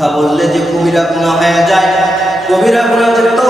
মিথ্যা বললে যে কবিরা গুণা হয়ে যায় কবিরা গুণা যে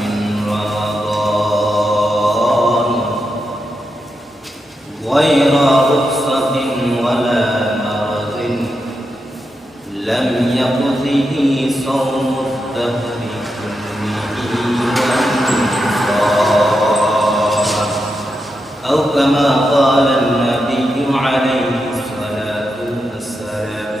كما قال النبي عليه الصلاة والسلام.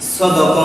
صدق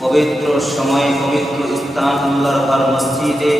পবিত্র সময়ে পবিত্র স্থান মসজিদে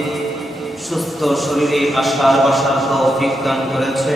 সুস্থ শরীরে আশার বাসার তৌফিক দান করেছে।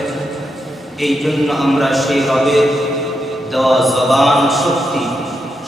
এই জন্য আমরা সেই রবের দেওয়া জবান শক্তি,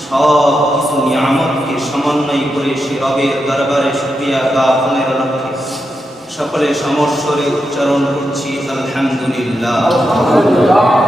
সব কিছু নিয়ামতকে সমন্বয় করে সে রবের দরবারে শুক্রিয়া জ্ঞাপনের লক্ষ্যে সকলে সমস্বরে উচ্চারণ করছি, আলহামদুলিল্লাহ।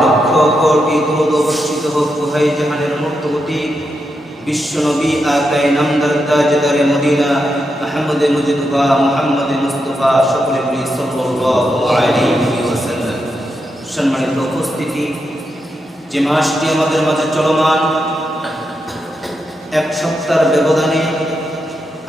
লক্ষ কোটি দরুদ বর্ষিত হোক কোহাই জাহানের মুক্তগতি বিশ্বনবী আকাই নামদার তাজদারে মদিনা, আহমদ মুজিদুবা মুহাম্মদ মুস্তাফা, সকলে বলি সম্মানিত উপস্থিতি, যে মাসটি আমাদের মাঝে চলমান, এক সপ্তাহের ব্যবধানে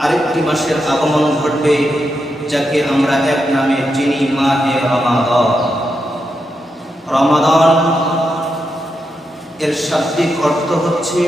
আরেকটি মাসের আগমন ঘটবে। যাকে আমরা এক নামে চিনি মাহে রমাদান। রমাদান এর শাব্দিক অর্থ হচ্ছে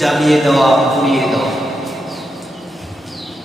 জ্বালিয়ে দেওয়া, পুড়িয়ে দেওয়া।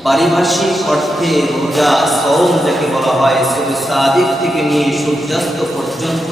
পারিভাষিক অর্থে রোজা সৌম যাকে বলা হয় শুধু সাদিক থেকে নিয়ে সূর্যাস্ত পর্যন্ত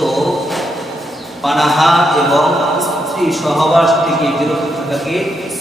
পানাহা এবং স্ত্রী সহবাস থেকে বিরত থাকাকে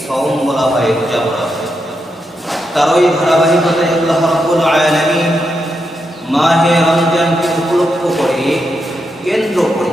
সৌম বলা হয়, রোজা বলা হয়। তারই ধারাবাহিকতায় আল্লাহ রাব্বুল আলামিন মাহে রমজানকে উপলক্ষ করে কেন্দ্র করে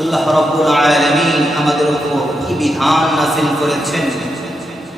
আল্লাহ রাব্বুল আলামিন আমাদের উপর কি বিধান নাযিল করেছেন,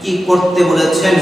কি করতে বলেছেন,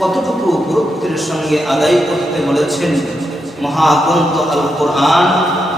কতটুকু গুরুত্বের সঙ্গে আদায় করতে বলেছেন, মহাগ্রন্থ আল কোরআন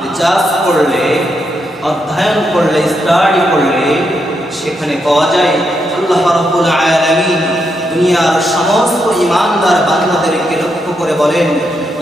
রিচার্জ করলে, অধ্যয়ন করলে, স্টাডি করলে সেখানে পাওয়া যায় আল্লাহ রাব্বুল আলামিন দুনিয়ার সমস্ত ইমানদার বান্দাদেরকে লক্ষ্য করে বলেন,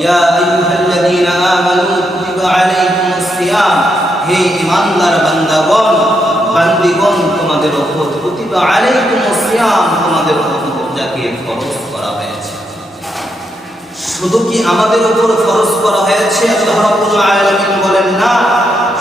ইয়া আইয়ুহাল্লাযীনা আমানু কুতিবা আলাইকুমুস সিয়াম হে ইমানদার বান্দাগণ তোমাদের উপর কুতিবা আলাইকুমুস সিয়াম, তোমাদের উপর ফরজ করা হয়েছে। শুধু কি আমাদের উপর ফরজ করা হয়েছে? আল্লাহ রাব্বুল আলামিন বলেন, না,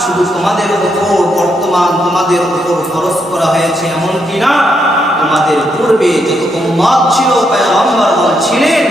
শুধু তোমাদের উপর বর্তমান তোমাদের উপর ফরজ করা হয়েছে এমন কি না, তোমাদের পূর্বে যত উম্মত ছিল পয়গম্বরগণ ছিলেন,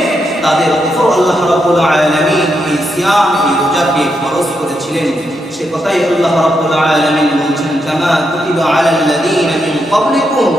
তাদের উপর আল্লাহ রাব্বুল আলামিন এই সিয়াম, এই রোজাকে ফরজ করেছিলেন। সে কথাই আল্লাহ রাব্বুল আলামিন বলছেন, কামা কুতিবা আলাল লাযীনা মিন ক্বাবলিকুম।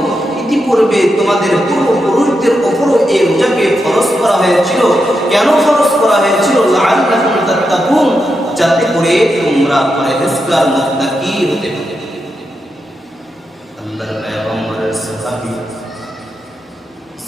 ইতিপূর্বে তোমাদের পূর্বপুরুষদের উপরও এই রোজাকে ফরজ করা হয়েছিল। কেন ফরজ করা হয়েছিল? লাআল্লাকুম তাত্তাকুন, যাতে করে তোমরা পরহেজগার মুত্তাকি হতে পারো। আল্লাহর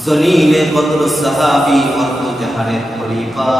জলিলে কদর সাহাবী অর্থ জাহানের খলিফা।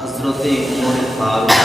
হযরতে উমর ফারুক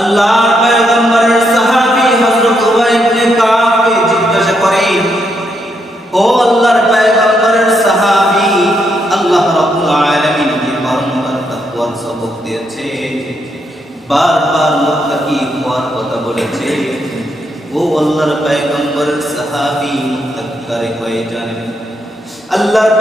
আল্লাহর পয়গম্বরের হযরত উবাই ইবনে জিজ্ঞাসা ও আল্লাহর পয়গম্বরের সাহাবী, আল্লাহ রাব্বুল আলামিন যে বারংবার তাকওয়ার সবক দিয়েছে বারবার মুত্তাকি হওয়ার কথা বলেছে ও আল্লাহর পয়গম্বরের সাহাবী কারে হয়ে জানেন আল্লাহর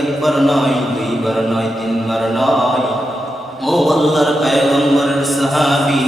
একবার নয়, দুইবার নয়, তিনবার নয়। ও আল্লাহর পায়গম্বর সাহাবী,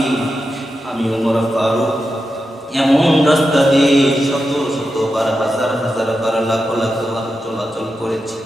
আমি ওমর ফারুক, এমন রাস্তা দিয়ে শত শতবার, হাজার হাজার বার, লাখ লাখ চলাচল করেছি।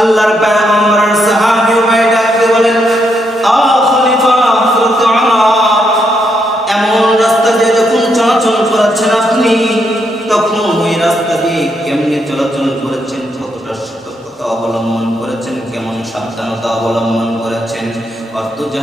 আল্লাহর পয়গম্বরের সাহাবী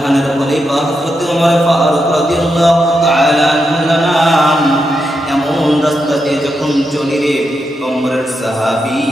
জাহানের খলিফা হযরত ওমর ফারুক রাদিয়াল্লাহু তাআলা জানান এমন রাস্তা দিয়ে যখন চলি রে কমরের সাহাবী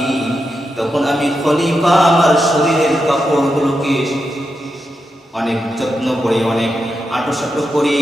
তখন আমি খলিফা আমার শরীরের কাপড়গুলোকে অনেক যত্ন করে, অনেক আটোসাটো করে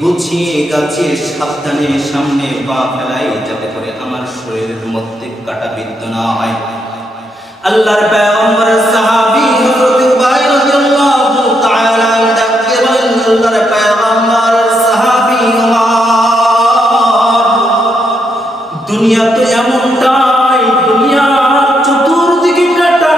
গুছিয়ে গাছিয়ে সাবধানে সামনে পা ফেলাই যাতে করে আমার শরীরের মধ্যে কাটা বিদ্ধ না হয়। আল্লাহর সাহাবী হযরত আল্লাহর পয়গম্বরের সাহাবী উমর। দুনিয়া তো এমনটাই, দুনিয়া চতুর্দিকে কাটা।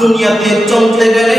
দুনিয়াতে চলতে গেলে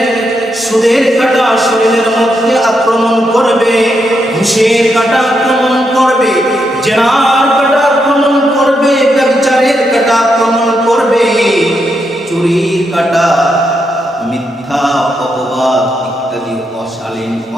সুদের কাটা, শরীরের মধ্যে আক্রমণ করবে, ঘুষের কাটা আক্রমণ করবে, জেনার কাটা আক্রমণ করবে, ব্যবচারের কাটা আক্রমণ করবে, চুরির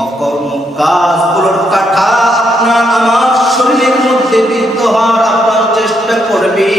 অকর্ম কাজগুলোর কাটা আপনার আমার শরীরের মধ্যে বিদ্ধ হওয়ার আপনার চেষ্টা করবে।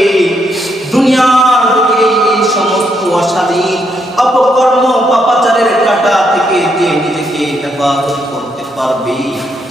দুনিয়ার এই সমস্ত অশালীন অপকর্ম পাপাচারের কাটা থেকে যে নিজেকে হেফাজত করতে পারবে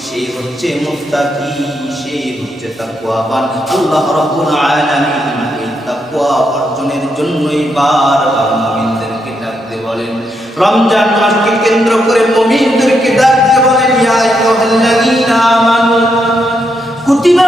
সেই হচ্ছে মুত্তাকি সেই হচ্ছে তাকওয়াবান। আল্লাহ রাব্বুল আলামিন এই তাকওয়া অর্জনের জন্যই বারবার বলেন রমজান মাসকে কেন্দ্র করে মুমিনদেরকে ডাকতে বলেন ইয়া আইয়ুহাল্লাযীনা আমানু কুতিবা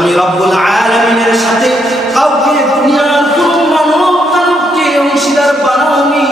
আমি রব্বুল আলামিনের সাথে কাউকে দুনিয়ার কোন মানব মানবকে অংশীদার বানাওনি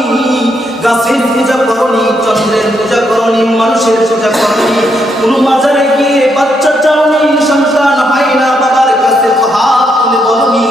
গাছের পূজা করনি, চন্দ্রের পূজা করনি, মানুষের পূজা করনি। কোন মাজারে গিয়ে বাচ্চা চাওনি, সন্তান হয় না বাবার কাছে হাত তুলে বলনি।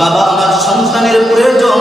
বাবা আমার সন্তানের প্রয়োজন,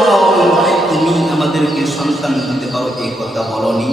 তুমি আমাদেরকে সন্তান দিতে পারো এই কথা বলনি।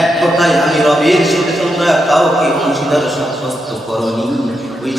এক কথায় আমি রবের সাথে তোমরা কাউকে অংশীদার ওই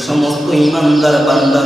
সমস্ত ইমানদার বান্দা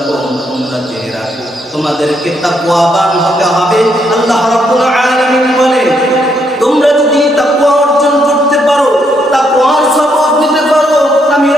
তোমরা জেনে রাখো। তোমাদেরকে তাকওয়াবান হতে হবে। আল্লাহ রাব্বুল আলামিন বলেন তোমরা যদি তাকওয়া অর্জন করতে পারো, তাকওয়ার সবক নিতে পারো, আমি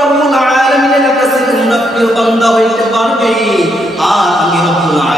আলামিনের কাছে বান্দা হইতে পারবে। আর আমি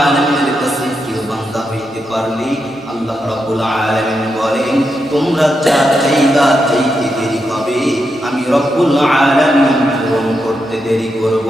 আলামিনের কাছে বান্দা হইতে পারলে, আল্লাহ রাব্বুল আলামিন বলেন, তোমরা যা চাইবা চাইতে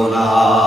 না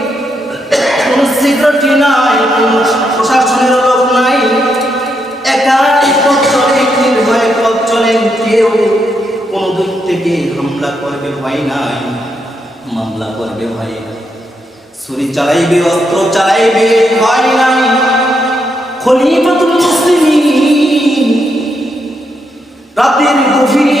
রাতের গভীরে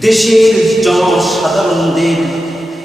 দেশের জনসাধারণদের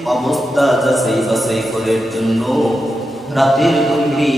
অবস্থা যাচাই বাছাই করার জন্য রাতের গভীরে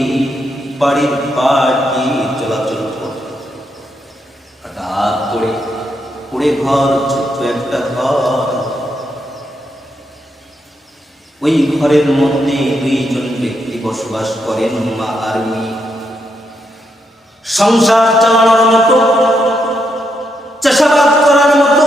বাড়ির পাড় চলাচল করত। হঠাৎ করে ঘর, ছোট্ট একটা ঘর। ওই ঘরের মধ্যে দুইজন ব্যক্তি বসবাস করেন মা আর মেয়ে। সংসার চালানোর মতো, চাষাবাদ করার মতো,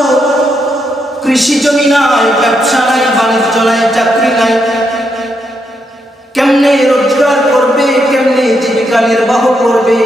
কৃষি জমি নাই, ব্যবসা নাই, বাণিজ্য নাই, চাকরি নাই। কেমনে রোজগার করবে, কেমনে জীবিকা নির্বাহ করবে?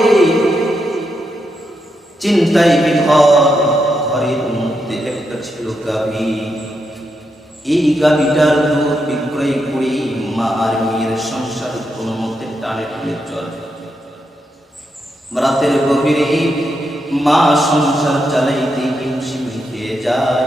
চিন্তায় বিভর, ঘরের মধ্যে একটা ছিল গাভী। এই গাভীটার দুধ বিক্রয় করে মা আর মেয়ের সংসার কোনো মতে টানে টানে চলে রাতের গভীরে মা সংসার চালাইতে হিমশিম খেয়ে যায়।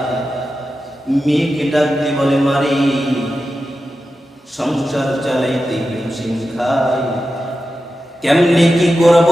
মেয়েকে ডাকতে বলে মারি সংসার চালাইতে হিমশিম খাই কেমনে কি করব?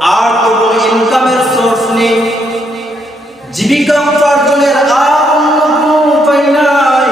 আর তো কোনো ইনকামের সোর্স নেই। জীবিকা উপার্জনের আর অন্য কোনো উপায় নাই।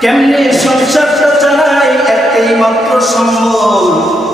কেমনে সংসারটা চালাই? একটাই মাত্র সম্বল।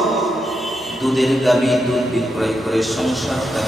দুধের গাবি দুধ বিক্রয় করে সংসারটা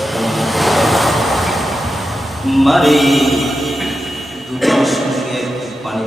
দুধের সঙ্গে পানি।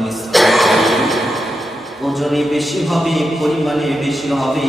ওজনে বেশি হবে, পরিমাণে বেশি হবে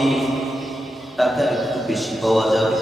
টাকা একটু বেশি পাওয়া যাবে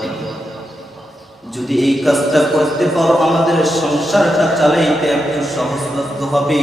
যদি এই কাজটা করতে পারো, আমাদের সংসারটা চালাইতে একটু সহজলব্ধ হবে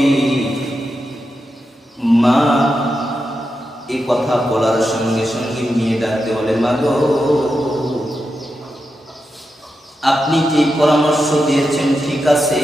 মা এই কথা বলার সঙ্গে সঙ্গে মেয়ে ডাকতে বলে, মা গো, আপনি যে পরামর্শ দিয়েছেন ঠিক আছে,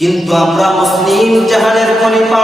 কিন্তু আমরা মুসলিম জাহানের খলিফা।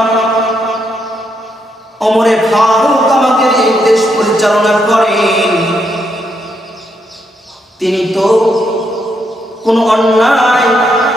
অমরে ফারুক আমাদের এই দেশ পরিচালনা করেন। তিনি তো কোন অন্যায়,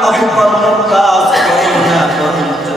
অপকর্ম কাজ করেন না বরঞ্চ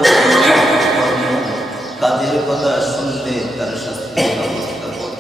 কাজের কথা শুনলে তার শাস্তির ব্যবস্থা করেন।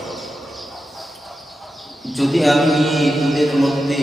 যদি আমি দুধের মধ্যে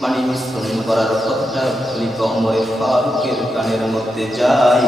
পানি মিশ্রণ করার কথাটা খলিফা ওমরে ফারুকের কানের মধ্যে যাই,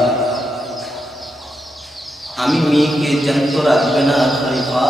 আমি মেয়েকে জ্যান্ত রাখবে না খলিফা,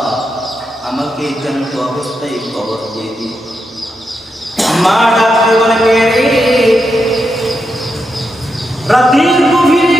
আমাকে জ্যান্ত অবস্থায় খবর দিয়ে দিই মা ডাকতে বলে মেয়ে রাতের গভীরে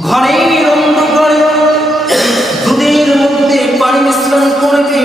ঘরের অন্ধকারে দুধের মধ্যে পানি মিশ্রণ করবে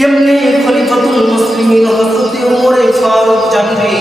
কেমনে খলিফাতুল মুসলিমিন হযরত ওমরে ফারুক জানবে?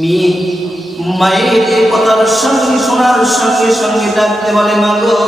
মি, মায়ের এই কথার সঙ্গে, শোনার সঙ্গে সঙ্গে ডাকতে বলে মাগো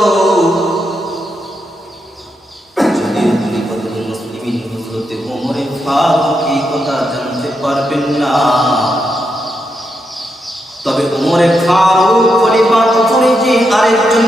যদিও খলিফাতুল মুসলিমিন হযরত ওমরে ফারুক এই কথা জানতে পারবেন না, তবে ওমরে ফারুক খলিফার উপরে যে আরেকজন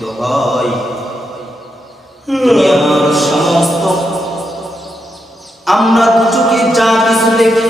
নিয়ন্ত্রিত হয়। আমরা দুচোখে যা কিছু দেখি,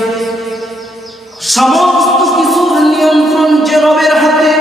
সমস্ত কিছুর নিয়ন্ত্রণ যে রবের হাতে,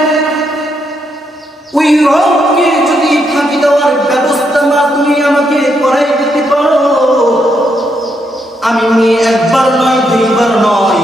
ওই রবকে যদি ফাঁকি দেওয়ার ব্যবস্থা মা তুমি আমাকে করাই দিতে পারো, আমি নিয়ে একবার নয়, দুইবার নয়,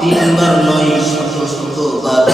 তিনবার নয়, শত শত বার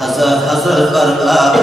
হাজার হাজার বার লাখ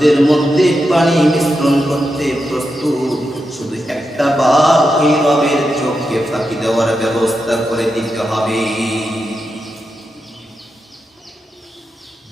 তোদের মধ্যে পানি মিশ্রণ করতে প্রস্তুত। শুধু একটা বার ওই রবের চোখকে ফাঁকি দেওয়ার ব্যবস্থা করে দিতে হবে।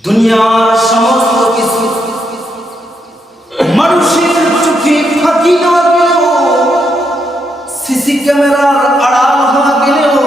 দুনিয়ার সমস্ত কিছু মানুষের চোখে ফাঁকি দেওয়া গেলেও সিসি ক্যামেরার আড়াল হওয়া গেলেও,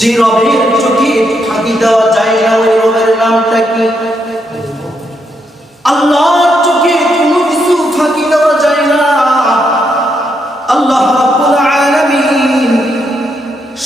যে রবের চোখে ফাঁকি দেওয়া যায় না, ওই রবের নামটা কি? আল্লাহর চোখে কোনো কিছু ফাঁকি দেওয়া যায় না। আল্লাহ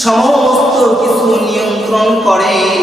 সমস্ত কিছু নিয়ন্ত্রণ করেন।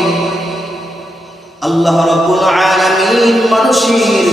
আল্লাহ রাব্বুল আলামিন মানুষের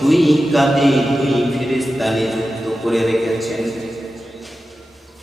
দুই কাঁধে দুই ফেরেশতা নিযুক্ত করে রেখেছেন।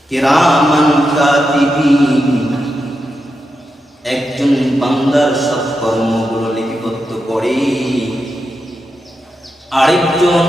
কিরামান কাতিবিন, একজন বান্দার সৎকর্মগুলো লিপিবদ্ধ করে। আরেকজন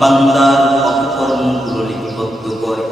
বান্দার অপকর্মগুলো লিপিবদ্ধ করে।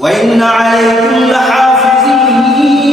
ওয়াইন্না আলাইকুম লাহাফিজিন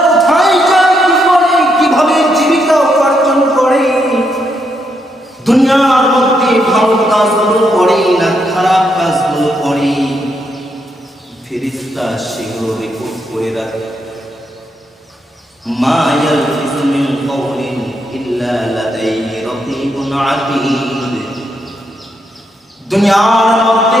দুনিয়ার মধ্যে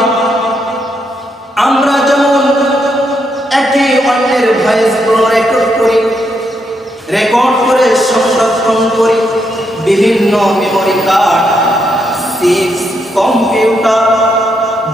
আমরা যেমন একে অন্যের ভয়েসগুলো রেকর্ড করি রেকর্ড করে সংরক্ষণ করি, বিভিন্ন মেমোরি কার্ড সিক্স কম্পিউটার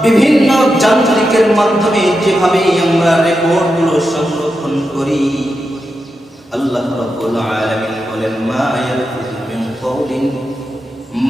বিভিন্ন যান্ত্রিকের মাধ্যমে যেভাবে আমরা রেকর্ডগুলো সংরক্ষণ করি, আল্লাহ রাব্বুল আলামিন বলেন, মা ইয়ালফিজু মিন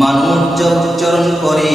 মানুষ যা উচ্চারণ করে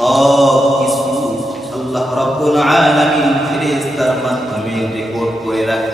সব কিছু আল্লাহ রাব্বুল আলামিন ফেরেশতার মাধ্যমে রেকর্ড করে রাখে।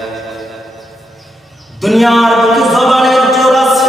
দুনিয়ার বুকে জবানের জোর আছে।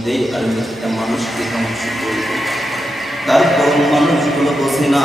দেয় মুক্তি আর মিথ্যা মানুষকে ধ্বংস করবে তারপর মানুষগুলো বসে না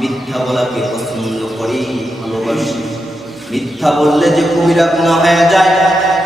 মিথ্যা বলাকে পছন্দ করি, ভালোবাসি। মিথ্যা বললে যে কবিরা গুণা হয়ে যায়,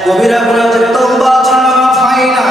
কবিরা গুণা যে তওবা ছাড়া হয় না।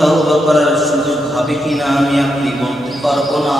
তাওবা করার সুযোগ হবে কিনা আমি আপনি বলতে পারব না।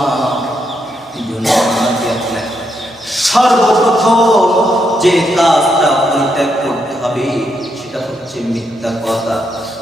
সর্বপ্রথম যে কাজটা পরিত্যাগ করতে হবে, সেটা হচ্ছে মিথ্যা কথা।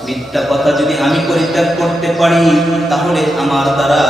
মিথ্যা কথা যদি আমি পরিত্যাগ করতে পারি, তাহলে আমার দ্বারা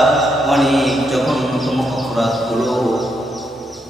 অনেক জঘন্যতম অপরাধগুলো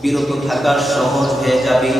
বিরত থাকা সহজ হয়ে যাবে।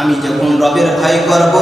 আমি যখন রবের ভয় করব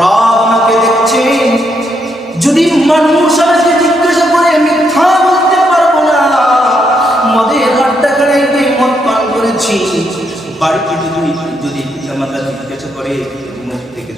রব আমাকে দেখছে যদি মানুষ আমাকে জিজ্ঞাসা করে, মিথ্যা বলতে পারব না। মদের মদ পান যদি জিজ্ঞাসা করে থেকে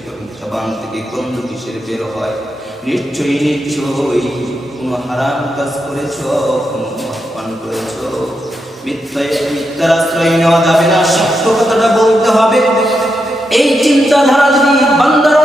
থেকে গন্ধ কিসের বের হয়? নিশ্চয়ই নিশ্চয়ই। কোনো হারাম কাজ করেছ? কোনো মদ পান করেছ? মিথ্যায়, মিথ্যার আশ্রয় নেওয়া যাবে না। সত্য কথাটা বলতে হবে। এই চিন্তাধারা যদি বান্দার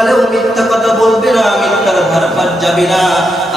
পশ্চিম কালেও মিথ্যা কথা বলবে না, মিথ্যার ভারপার যাবে না।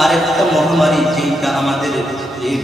আর একটা মহামারী যেটা আমাদের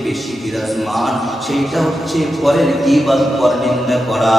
বেশি বিরাজমান, সেইটা হচ্ছে পরের গীবাদ পর নিন্দা করা।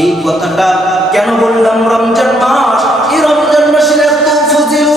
এই কথাটা কেন বললাম রমজান মাস? এই রমজান মাসের এত ফজিল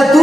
এত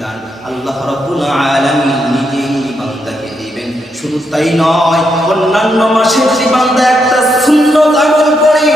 প্রতিদান আল্লাহ রাব্বুল আলামিন নিজেই বান্দাকে দিবেন। শুধু তাই নয়, অন্যান্য মাসে যদি বান্দা একটা সুন্নত আমল করে,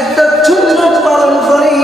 একটা সুন্নত পালন করে,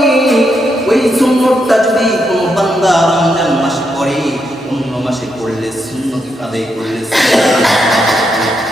ওই সুন্নতটা যদি কোনো বান্দা রমজান মাসে পড়ে অন্য মাসে পড়লে সুন্নত আদায় করলে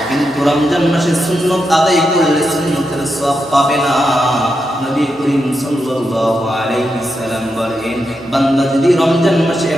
কিন্তু রমজান মাসে সুন্নত আদায় করলে সুন্নতের সওয়াব পাবে না। নবী করিম সাল্লাল্লাহু আলাইহি সাল্লাম বলেন, বান্দা যদি রমজান মাসে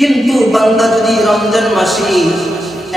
কিন্তু বান্দা যদি রমজান মাসে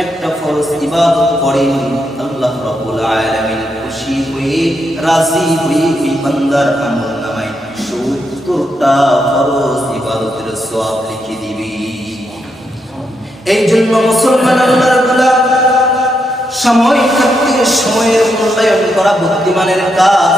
একটা ফরজ ইবাদত করেন আল্লাহ রাব্বুল আলামিন রাজি হয়ে বান্দার আমল বুদ্ধিমানের কাজ।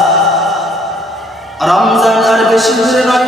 রমজান আর বেশি দূরে নয়,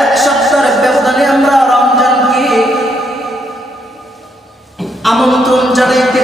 এক সপ্তাহের ব্যবধানে আমরা রমজানকে আমন্ত্রণ জানাইতে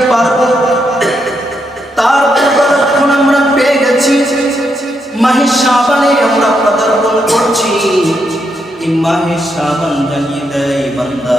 মাহে শাবান জানিয়ে দেয় বান্দা।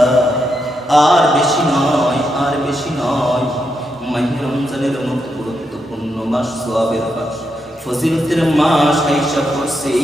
আর বেশি নয়, আর বেশি নয়। মাহে রমজানের মতো গুরুত্বপূর্ণ মাস সোয়াবের মাস। ফজিলতের মাস আইসা করছে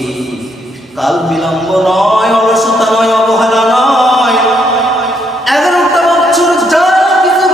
কাল বিলম্ব নয়, অলসতা নয়, অবহেলা নয়। এগারোটা বছর যা কিছু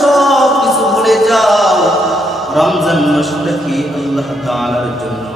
সব কিছু ভুলে যাও। রমজান মাসটা আল্লাহ জন্য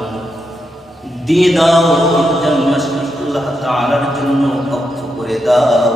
দিয়ে দাও, রমজান আল্লাহ তাআলার জন্য অক্ষ করে দাও।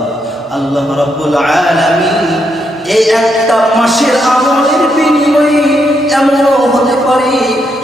আল্লাহ রাব্বুল আলামিন এই একটা মাসের আমলের বিনিময়ে এমনও হতে পারে,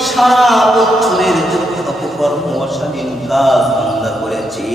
সারা বছরের যত অপকর্ম অশালীন কাজ বান্দা করেছি।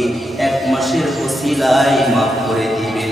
এক মাসের ওসিলায় মাফ করে দিবেন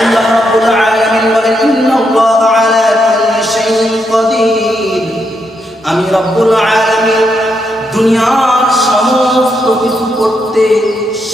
আল্লাহ রাব্বুল আলামিন বলেন ইন্নাল্লাহ আলা কুল্লি শাইইন কাদির। আমি রব্বুল আলামিন দুনিয়ার সমস্ত কিছু করতে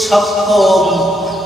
সক্ষম।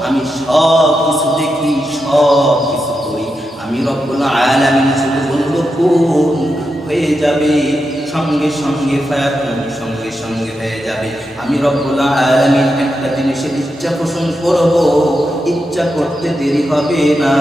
আমি সব কিছু দেখি, সব কিছু করি। আমি রব্বুল আলামিন শুধু বলব কোন হয়ে যাবে, সঙ্গে সঙ্গে সঙ্গে সঙ্গে হয়ে যাবে। আমি রব্বুল আলামিন একটা জিনিসের ইচ্ছা পোষণ করব। ইচ্ছা করতে দেরি হবে না।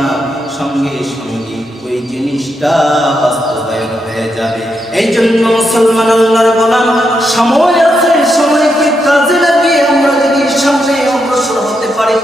সঙ্গে সঙ্গে ওই জিনিসটা বাস্তবায়ন হয়ে যাবে। এই জন্য মুসলমান আল্লাহর গোলাম, সময় আছে সময়কে কাজে লাগিয়ে আমরা যদি সামনে অগ্রসর হতে পারি,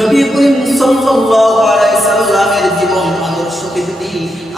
নবী করিম সাল্লাল্লাহু আলাইহি সাল্লামের জীবন আদর্শকে যদি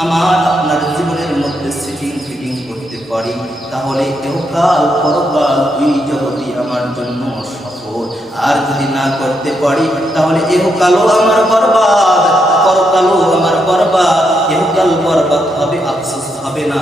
আমার আপনার জীবনের মধ্যে সেটিং ফিটিং করতে পারি, তাহলে এহকাল পরকাল দুই জগতই আমার জন্য সফল। আর যদি না করতে পারি, তাহলে এহকালও আমার বরবাদ, পরকালও আমার বরবাদ, এহকাল বরবাদ হবে, আফসোস হবে না,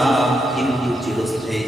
কিন্তু চিরস্থায়ী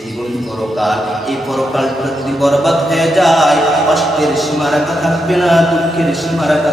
এই পরকালটা যদি বরবাদ হয়ে যায়, কষ্টের থাকবে না, দুঃখের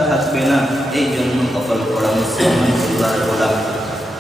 থাকবে না। এই জন্য পড়া মুসলমান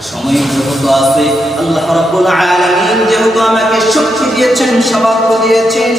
সময় যেহেতু আছে, আল্লাহ রাব্বুল আলামিন যেহেতু আমাকে শক্তি দিয়েছেন সৌভাগ্য দিয়েছেন,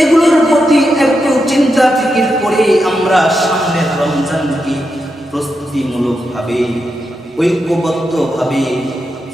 এগুলোর প্রতি একটু চিন্তা ফিকির করে আমরা সামনের রমজানকে প্রস্তুতিমূলকভাবে, ঐক্যবদ্ধভাবে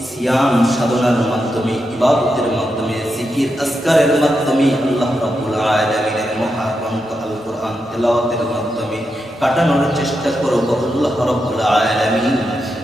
সিয়াম সাধনার মাধ্যমে, ইবাদতের মাধ্যমে জিকির আসকারের মাধ্যমে আল্লাহ রাব্বুল আলামিনের মহাগ্রন্থ আল কোরআন তেলাওয়াতের মাধ্যমে কাটানোর চেষ্টা করব আল্লাহ রাব্বুল আলামিন।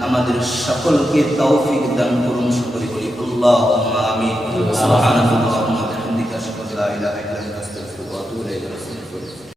আমাদের সকলকে তৌফিক দান করুন, সকলে বলি আল্লাহুম্মা আমিন। সুবহানাল্লাহ।